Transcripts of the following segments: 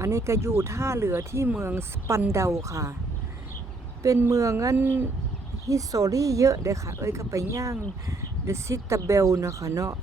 อันนี้ก็อยู่ท่าเรือที่เมืองสปันเดาค่ะ เป็นเมืองอันฮิสตอรี่เยอะเด้อค่ะ เอ้ยก็ไปย่างเดอะซิตาเบลนะคะเนาะ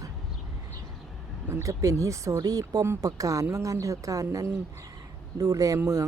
มันก็เป็นฮิสตอรี่ป้อมประการว่างั้นเถอการนั้นดูแลเมือง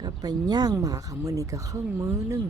ก็ไปย่างหมาค่ะมื้อนี้ก็เครื่องมื้อนึง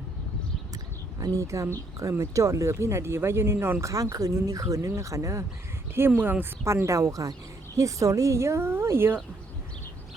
อันนี้ก็ก็มาจอดเรือพี่นาดีไว้อยู่ในนอนค้างคืนอยู่นี่คืนนึงนะคะเนอะที่เมืองสปันเดาค่ะ ฮิสตอรี่เยอะเยอะ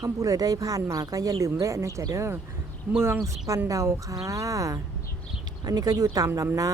คำพูดเลยได้ผ่านมาก็อย่าลืมแวะนะจ๊ะเด้อเมืองสปันเดาค่ะ อันนี้ก็อยู่ตามลำน้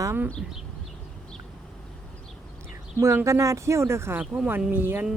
ำเมืองก็น่าเที่ยวเด้อค่ะ เพราะมันมีอัน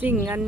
สิ่งอัน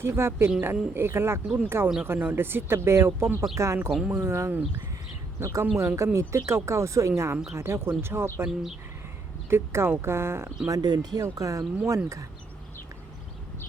ที่ว่าเป็นอันเอกลักษณ์รุ่นเก่าเนาะค่ะเนาะเดอะซิตาเบลป้อมปราการของเมือง แล้วก็เมืองก็มีตึกเก่าๆสวยงามค่ะ ถ้าคนชอบมันตึกเก่าก็มาเดินเที่ยวก็ม่วนค่ะ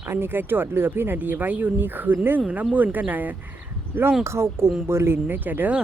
อันนี้ก็จอดเรือพี่นาดีไว้อยู่นี่คืนนึงแล้วมื่นกันไหนล่องเข้ากรุงเบอร์ลินนะจ๊ะเด้อ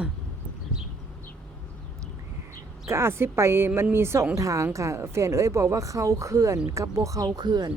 ก็อาจสิไปมันมีสองทางค่ะแฟนเอ้ยบอกว่าเข้าเขื่อนกับบ่เข้าเขื่อน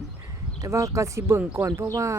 แต่ว่าก็สิเบิ่งก่อนเพราะว่า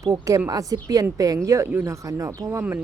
โปรแกรมอาจสิเปลี่ยนแปลงเยอะอยู่นะคะเนาะเพราะว่ามัน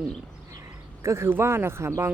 ก็คือว่านะคะบาง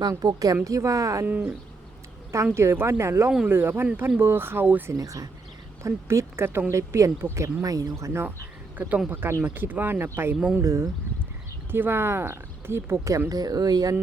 บางโปรแกรมที่ว่าอันตั้งเจอว่าเนี่ยล่องเรือพันพันเบอร์เขาสินะคะ พันปิดก็ต้องได้เปลี่ยนโปรแกรมใหม่เนาะค่ะเนาะก็ต้องประกันมาคิดว่านะไปมองหรือ ที่ว่าที่โปรแกรมเธอเอยอัน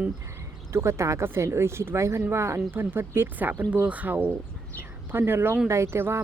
ตุ๊กตากับแฟนเอยคิดไว้พันว่าอันพันพันปิดสะพันเบอร์เขาพันเธอล่องใดแต่ว่า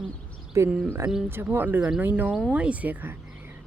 เป็นอันเฉพาะเรือน้อยๆเสียค่ะ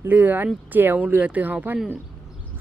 เรืออันแจวเรือตือเฮาพัน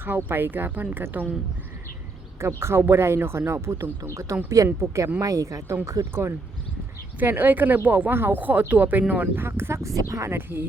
เข้าไปก็พันก็ต้องกับเข้าบ่ได้เนาะค่ะเนาะพูดตรงๆ ก็ต้องเปลี่ยนโปรแกรมใหม่ค่ะ ต้องคืดก่อน แฟนเอ้ยก็เลยบอกว่าเฮาขอตัวไปนอนพักสัก15นาที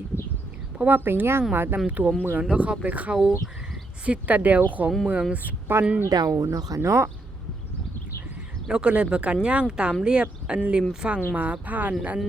เพราะว่าไปย่างหมาตำตัวเมืองแล้วเข้าไปเข้าซิตาเดลของเมืองสปันเดาเนาะค่ะเนาะแล้วก็เลยประกันย่างตามเรียบอันริมฝั่งมาผ่านอัน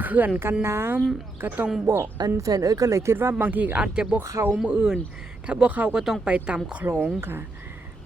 เขื่อนกันน้ำก็ต้องบอกอันแฟนเอ้ยก็เลยคิดว่าบางทีอาจจะบ่เข้ามืออื่น ถ้าบ่เขาก็ต้องไปตามคลองค่ะ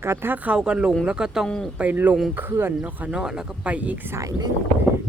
ก็ถ้าเขาก็ลงแล้วก็ต้องไปลงเขื่อนเนาะค่ะเนาะแล้วก็ไปอีกสายนึง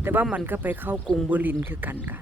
แต่ว่ามันก็ไปเข้ากรุงเบอร์ลินคือกันค่ะ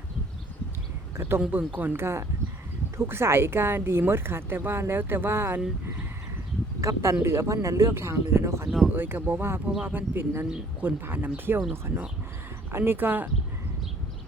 ก็ต้องเบิ่งก่อนก็ทุกสายก็ดีมดค่ะ แต่ว่าแล้วแต่ว่ากัปตันเรือพันน่ะเลือกทางเรือเนาะค่ะเนาะเอ้ยก็บ่ว่าเพราะว่าพันเป็นนั้นคนพานำเที่ยวเนาะค่ะเนาะอันนี้ก็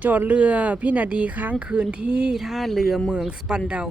จอดเรือพี่นาดีค้างคืนที่ท่าเรือเมืองสปันเดา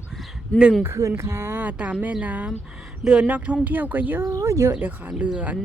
หนึ่งคืนค่ะตามแม่น้ำ เรือนักท่องเที่ยวก็เยอะเยอะเด้อค่ะเรืออัน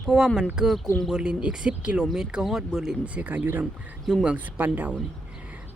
เพราะว่ามันเกิดกรุงเบอร์ลินอีกสิบกิโลเมตรก็ฮอดเบอร์ลินเสียค่ะอยู่ทางอยู่เมืองสปันเดานี่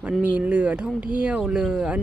มันมีเรือท่องเที่ยวเรืออัน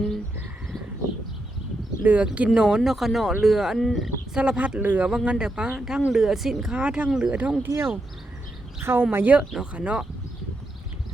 เรือกินโนนเนาะค่ะเนาะเรืออันสารพัดเรือว่างั้นเด้อปะทั้งเรือสินค้าทั้งเรือท่องเที่ยว เข้ามาเยอะเนาะค่ะเนาะ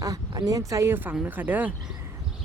อะอันนี้ยังใส่ให้ฟังนะคะเด้อ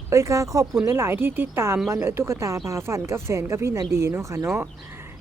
เอ้ยก็ขอบคุณหลาย ๆ ที่ที่ตามมันเอ้ยตุ๊กตาพาฝันกับแฟนกับพี่นาดีเนาะค่ะเนาะ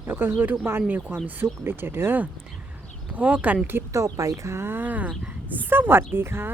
แล้วก็เฮือทุกบ้านมีความสุขด้วยจ้ะเด้อพ่อกันคลิปต่อไปค่ะ สวัสดีค่ะ